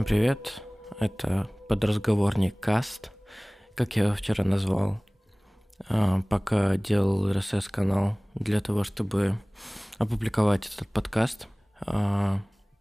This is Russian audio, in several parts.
Всем привет! Это подразговорник каст, как я его вчера назвал. А, пока делал RSS-канал для того, чтобы опубликовать этот подкаст. А,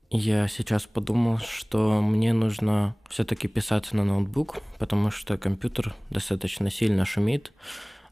я сейчас подумал, что мне нужно все-таки писаться на ноутбук, потому что компьютер достаточно сильно шумит,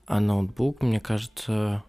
а ноутбук, мне кажется,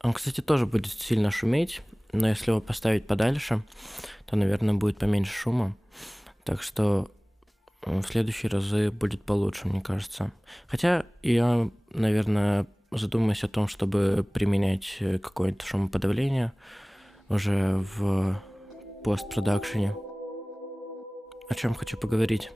он, кстати, тоже будет сильно шуметь, но если его поставить подальше, то, наверное, будет поменьше шума. Так что в следующие разы будет получше, мне кажется. Хотя я, наверное, задумаюсь о том, чтобы применять какое-то шумоподавление уже в постпродакшене. О чем хочу поговорить?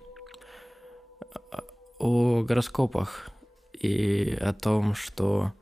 О гороскопах и о том, что,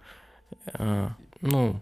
э, ну,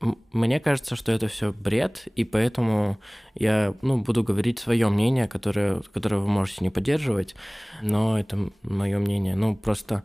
мне кажется, что это все бред, и поэтому я ну, буду говорить свое мнение, которое, которое вы можете не поддерживать, но это мое мнение. Ну, просто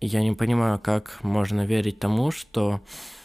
я не понимаю, как можно верить тому, что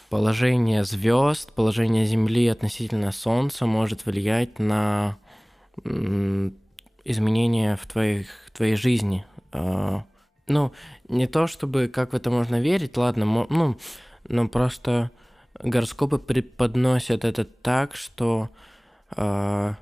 положение звезд, положение Земли относительно Солнца может влиять на изменения в твоих, твоей жизни. А, ну, не то чтобы как в это можно верить, ладно, ну, но просто гороскопы преподносят это так, что э,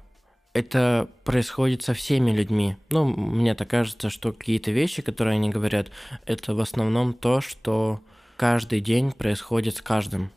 это происходит со всеми людьми. Ну, мне так кажется, что какие-то вещи, которые они говорят, это в основном то, что каждый день происходит с каждым.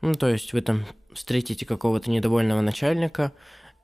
Ну, то есть вы там встретите какого-то недовольного начальника,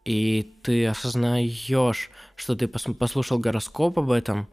и ты осознаешь, что ты послушал гороскоп об этом,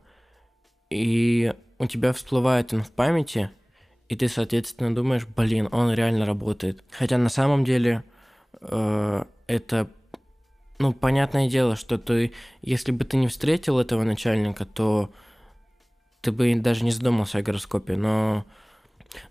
и у тебя всплывает он в памяти – и ты, соответственно, думаешь, блин, он реально работает. Хотя на самом деле э, это, ну, понятное дело, что ты, если бы ты не встретил этого начальника, то ты бы даже не задумался о гороскопе, но,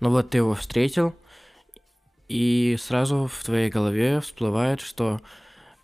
но вот ты его встретил, и сразу в твоей голове всплывает, что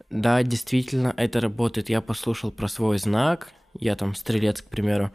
да, действительно, это работает. Я послушал про свой знак, я там стрелец, к примеру,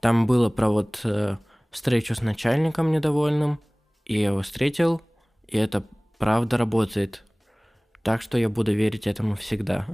там было про вот э, встречу с начальником недовольным, и я его встретил, и это правда работает. Так что я буду верить этому всегда.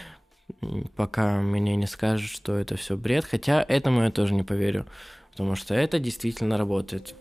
Пока мне не скажут, что это все бред. Хотя этому я тоже не поверю. Потому что это действительно работает.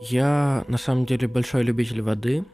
Я на самом деле большой любитель воды.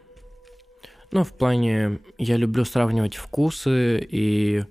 Ну, в плане, я люблю сравнивать вкусы и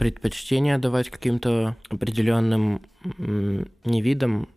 предпочтение давать каким-то определенным не видам,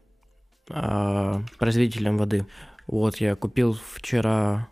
а производителям воды. Вот я купил вчера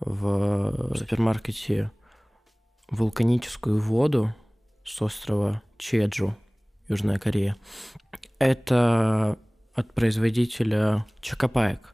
в супермаркете вулканическую воду с острова Чеджу, Южная Корея. Это от производителя Чакапаек.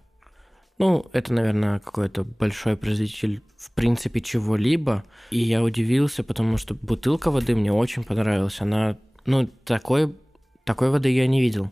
Ну, это, наверное, какой-то большой производитель, в принципе, чего-либо. И я удивился, потому что бутылка воды мне очень понравилась. Она, ну, такой, такой воды я не видел.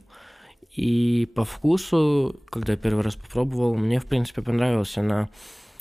И по вкусу, когда я первый раз попробовал, мне, в принципе, понравилась. Она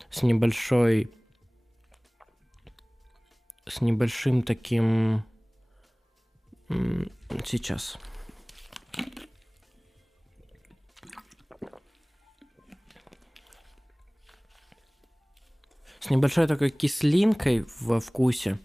с небольшой... С небольшим таким... Сейчас. С небольшой такой кислинкой во вкусе.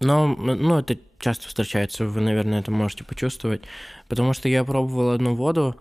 Но, ну, это часто встречается, вы, наверное, это можете почувствовать. Потому что я пробовал одну воду,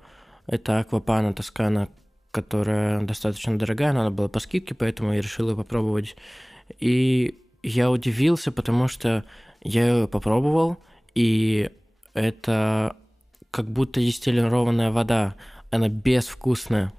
это Аквапана Тоскана, которая достаточно дорогая, надо было по скидке, поэтому я решил ее попробовать. И я удивился, потому что я ее попробовал, и это как будто дистиллированная вода, она безвкусная.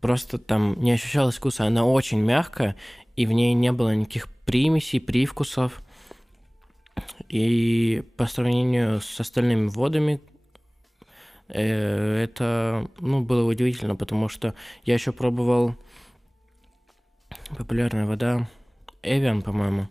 Просто там не ощущалось вкуса. Она очень мягкая, и в ней не было никаких примесей, привкусов. И по сравнению с остальными водами, э, это ну, было удивительно, потому что я еще пробовал популярная вода Эвиан, по-моему.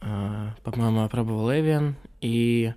А, по-моему, я пробовал Эвиан, и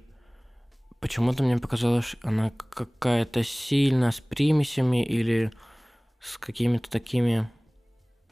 Почему-то мне показалось, она какая-то сильно с примесями или с какими-то такими...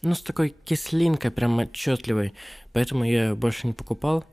Ну, с такой кислинкой прям отчетливой. Поэтому я ее больше не покупал.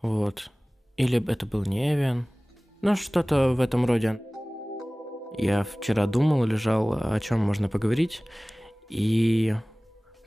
Вот. Или это был не Эвиан. Ну, что-то в этом роде. Я вчера думал, лежал, о чем можно поговорить. И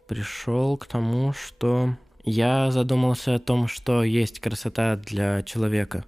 пришел к тому, что я задумался о том, что есть красота для человека.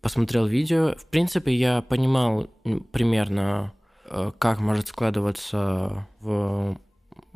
Посмотрел видео. В принципе, я понимал примерно, э, как может складываться в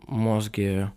мозге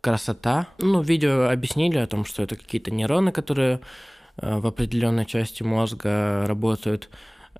красота. Ну, видео объяснили о том, что это какие-то нейроны, которые э, в определенной части мозга работают,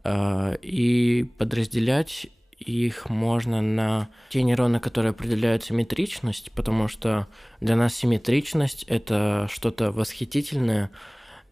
э, и подразделять их можно на те нейроны, которые определяют симметричность, потому что для нас симметричность — это что-то восхитительное.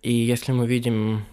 И если мы видим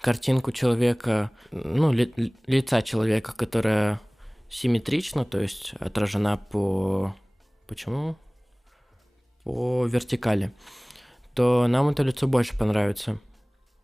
картинку человека, ну, ли, лица человека, которая симметрична, то есть отражена по... Почему? По вертикали, то нам это лицо больше понравится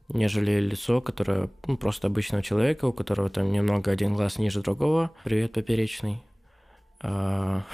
нежели лицо, которое ну, просто обычного человека, у которого там немного один глаз ниже другого. Привет, поперечный. А,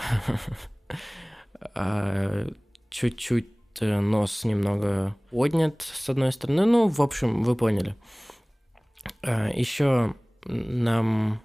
а, чуть-чуть э, нос немного поднят с одной стороны. Ну, в общем, вы поняли. А, Еще нам,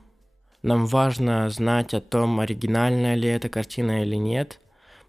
нам важно знать о том, оригинальная ли эта картина или нет –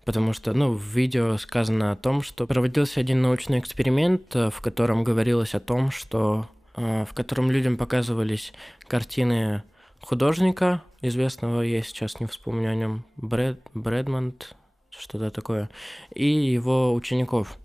потому что, ну, в видео сказано о том, что проводился один научный эксперимент, э, в котором говорилось о том, что э, в котором людям показывались картины художника, известного, я сейчас не вспомню о нем, Брэд, Брэдмонт, что-то такое, и его учеников.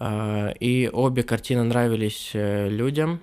Э, и обе картины нравились людям,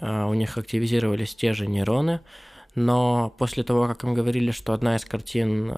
у них активизировались те же нейроны, но после того, как им говорили, что одна из картин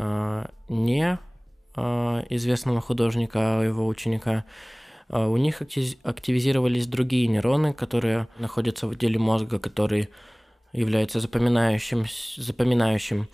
не а, известного художника, его ученика, а, у них активизировались другие нейроны, которые находятся в отделе мозга, который является запоминающим. запоминающим.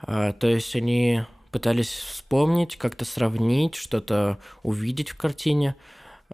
А, то есть они пытались вспомнить, как-то сравнить, что-то увидеть в картине.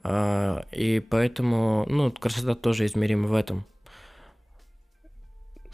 И поэтому, ну, красота тоже измерима в этом.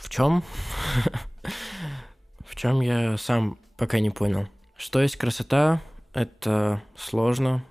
В чем? В чем я сам пока не понял. Что есть красота? Это сложно,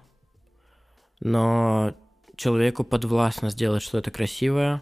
но человеку подвластно сделать что-то красивое,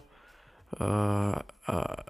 а, а,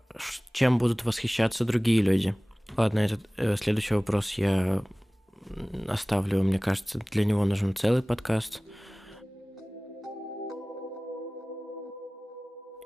чем будут восхищаться другие люди. Ладно, этот э, следующий вопрос я оставлю, мне кажется, для него нужен целый подкаст.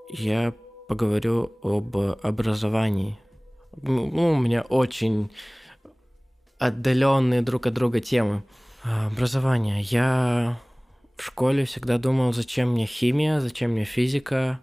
Я поговорю об образовании. Ну, у меня очень отдаленные друг от друга темы. А, образование. Я в школе всегда думал, зачем мне химия, зачем мне физика.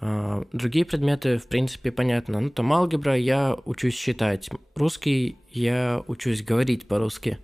А, другие предметы, в принципе, понятно. Ну, там алгебра, я учусь считать. Русский, я учусь говорить по-русски.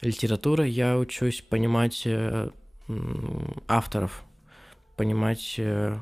Литература, я учусь понимать э, авторов, понимать, э,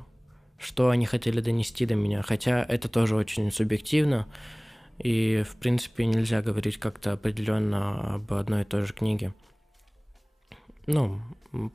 что они хотели донести до меня. Хотя это тоже очень субъективно. И, в принципе, нельзя говорить как-то определенно об одной и той же книге. Ну,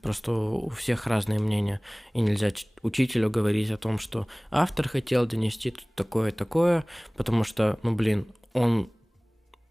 просто у всех разные мнения. И нельзя учителю говорить о том, что автор хотел донести такое-такое, потому что, ну, блин, он,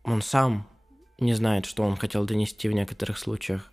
он сам не знает, что он хотел донести в некоторых случаях.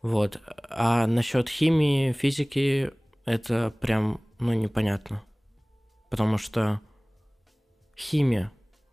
Вот. А насчет химии, физики, это прям, ну, непонятно. Потому что химия.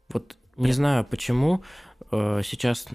Вот не знаю почему. Э, сейчас,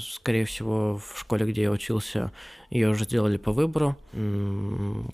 скорее всего, в школе, где я учился, ее уже сделали по выбору,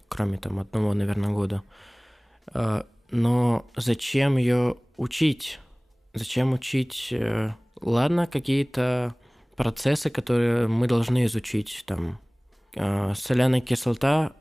кроме там одного, наверное, года. Э, но зачем ее учить? Зачем учить? Э, ладно, какие-то процессы, которые мы должны изучить. Там соляная кислота,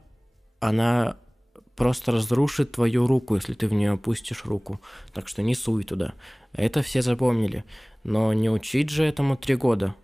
она просто разрушит твою руку, если ты в нее опустишь руку. Так что не суй туда. Это все запомнили. Но не учить же этому три года.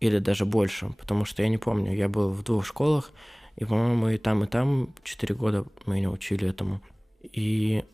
Или даже больше. Потому что я не помню. Я был в двух школах. И, по-моему, и там, и там четыре года мы не учили этому. И,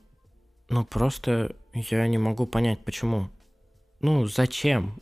ну, просто я не могу понять, почему. Ну, зачем?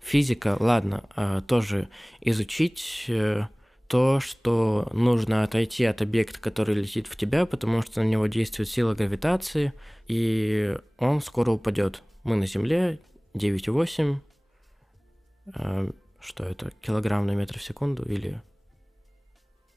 Физика, ладно, а, тоже изучить э, то, что нужно отойти от объекта, который летит в тебя, потому что на него действует сила гравитации, и он скоро упадет. Мы на Земле 9,8. Э, что это? Килограмм на метр в секунду или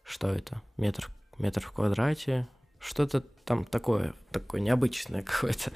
что это? Метр, метр в квадрате? Что-то там такое, такое необычное какое-то.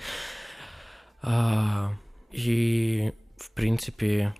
А, и, в принципе,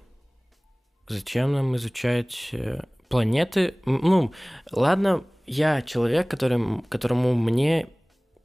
Зачем нам изучать э, планеты? Ну, ладно, я человек, которым, которому мне...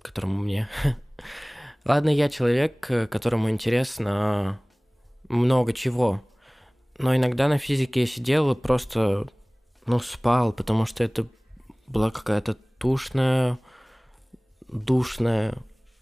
Которому мне... Ладно, я человек, которому интересно много чего. Но иногда на физике я сидел и просто, ну, спал, потому что это была какая-то тушная, душная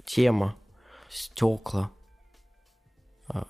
тема. Стекла. А,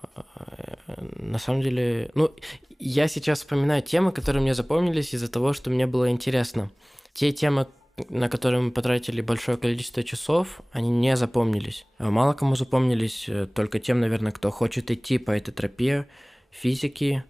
на самом деле, ну, я сейчас вспоминаю темы, которые мне запомнились из-за того, что мне было интересно. Те темы, на которые мы потратили большое количество часов, они не запомнились. А мало кому запомнились, э, только тем, наверное, кто хочет идти по этой тропе физики,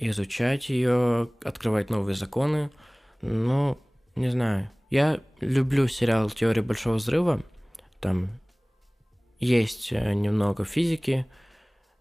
изучать ее, открывать новые законы. Ну, не знаю. Я люблю сериал «Теория большого взрыва». Там есть э, немного физики,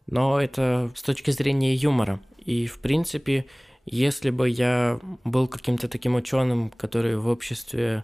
но это с точки зрения юмора. И, в принципе, если бы я был каким-то таким ученым, который в обществе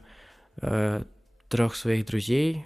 э, трех своих друзей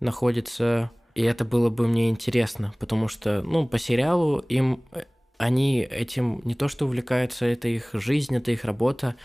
находится, и это было бы мне интересно, потому что, ну, по сериалу им э, они этим не то что увлекаются, это их жизнь, это их работа,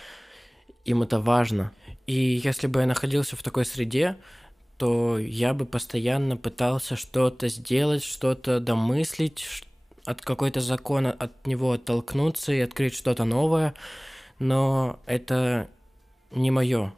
им это важно. И если бы я находился в такой среде, то я бы постоянно пытался что-то сделать, что-то домыслить, от какой-то закона от него оттолкнуться и открыть что-то новое, но это не мое.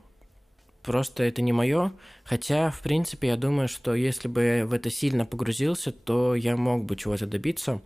Просто это не мое. Хотя, в принципе, я думаю, что если бы я в это сильно погрузился, то я мог бы чего-то добиться.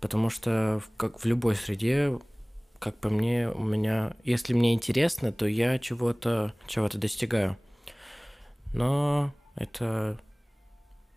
Потому что, как в любой среде, как по мне, у меня, если мне интересно, то я чего-то чего-то достигаю. Но это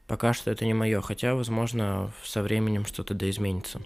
пока что это не мое, хотя, возможно, со временем что-то да изменится.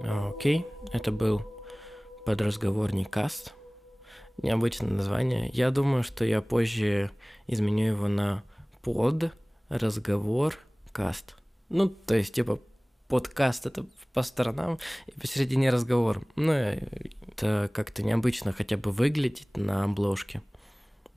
Окей, это был подразговорный каст. Необычное название. Я думаю, что я позже изменю его на под разговор каст. Ну, то есть, типа, подкаст это по сторонам и посередине разговор. Ну, это как-то необычно хотя бы выглядеть на обложке.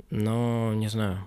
Но не знаю.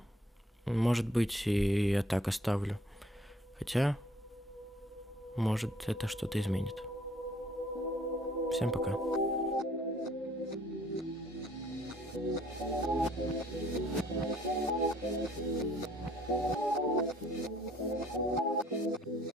Может быть, и я так оставлю. Хотя, может, это что-то изменит. Всем пока.